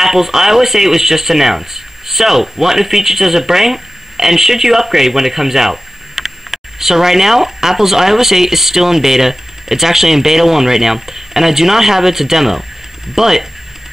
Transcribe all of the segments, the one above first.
Apple's iOS 8 was just announced. So, what new features does it bring? And should you upgrade when it comes out? So right now, Apple's iOS 8 is still in beta. It's actually in beta 1 right now. And I do not have it to demo. But,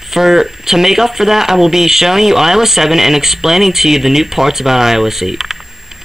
for to make up for that, I will be showing you iOS 7 and explaining to you the new parts about iOS 8.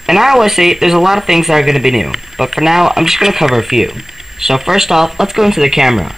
In iOS 8, there's a lot of things that are going to be new. But for now, I'm just going to cover a few. So first off, let's go into the camera.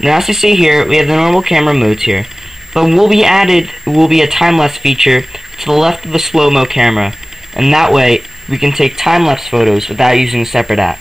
Now as you see here, we have the normal camera modes here. But will be added will be a time-lapse feature to the left of the slow-mo camera. And that way, we can take time-lapse photos without using a separate app.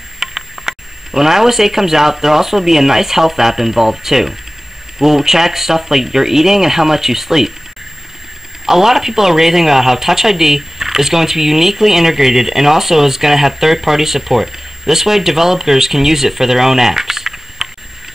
When iOS 8 comes out, there'll also be a nice health app involved too. We'll check stuff like your eating and how much you sleep. A lot of people are raving about how Touch ID is going to be uniquely integrated and also is going to have third-party support. This way developers can use it for their own apps.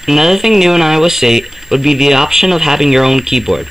Another thing new in iOS 8 would be the option of having your own keyboard.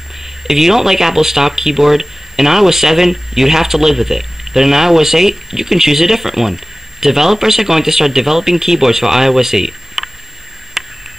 If you don't like Apple's stock keyboard, in iOS 7, you'd have to live with it. But in iOS 8, you can choose a different one. Developers are going to start developing keyboards for iOS 8.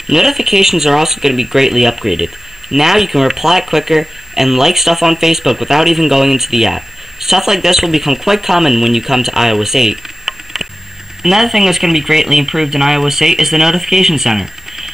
Notifications are also going to be greatly upgraded. Now you can reply quicker and like stuff on Facebook without even going into the app. Stuff like this will become quite common when you come to iOS 8. Another thing that's going to be greatly improved in iOS 8 is the Notification Center.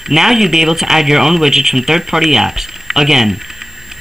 Now you'll be able to add your own widgets from third-party apps. Again,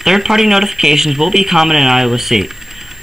third-party notifications will be common in iOS 8.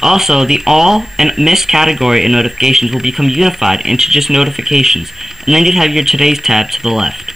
Also, the all and missed category in notifications will become unified into just notifications, and then you'd have your today's tab to the left.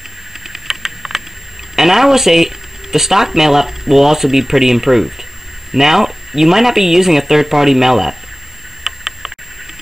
In iOS 8, the stock mail app will also be pretty improved. Now, you might not be using a third-party mail app.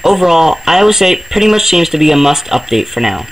Overall, iOS 8 pretty much seems to be a must update for now.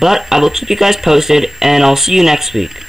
But I will keep you guys posted, and I'll see you next week.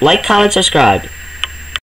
Like, comment, subscribe.